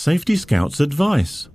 Safety Scout's advice.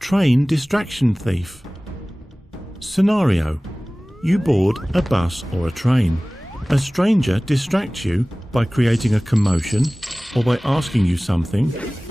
Train distraction thief. Scenario. You board a bus or a train. A stranger distracts you by creating a commotion or by asking you something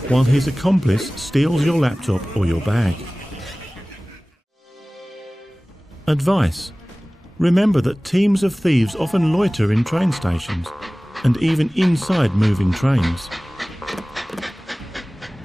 while his accomplice steals your laptop or your bag. Advice. Remember that teams of thieves often loiter in train stations and even inside moving trains.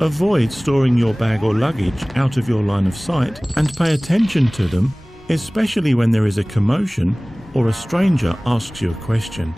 Avoid storing your bag or luggage out of your line of sight and pay attention to them, especially when there is a commotion or a stranger asks you a question.